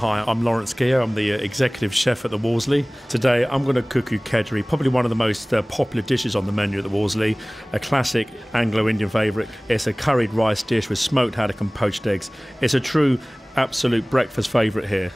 Hi, I'm Lawrence Keogh. I'm the uh, executive chef at the Wolseley. Today I'm going to cook you kedgeree, probably one of the most uh, popular dishes on the menu at the Wolseley, a classic Anglo-Indian favourite. It's a curried rice dish with smoked haddock and poached eggs. It's a true absolute breakfast favourite here.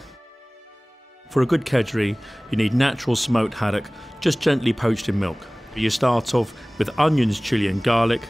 For a good kedgeree, you need natural smoked haddock, just gently poached in milk. You start off with onions, chilli and garlic,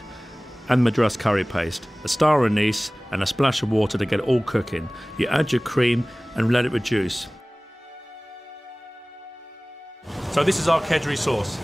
and madras curry paste, a star anise and a splash of water to get it all cooking. You add your cream and let it reduce. So this is our kedgeree sauce.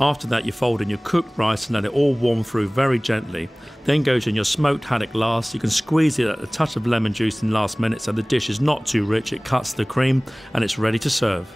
After that you fold in your cooked rice and let it all warm through very gently. Then goes in your smoked haddock last. You can squeeze it at a touch of lemon juice in last minute so the dish is not too rich, it cuts the cream and it's ready to serve.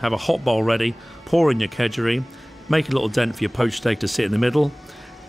Have a hot bowl ready, pour in your kedgeree, Make a little dent for your poached egg to sit in the middle,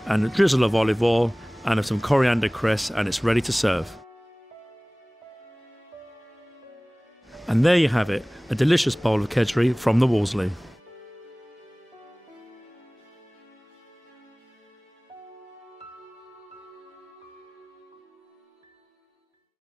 and a drizzle of olive oil and of some coriander cress, and it's ready to serve. And there you have it, a delicious bowl of kedgeree from the Wolseley.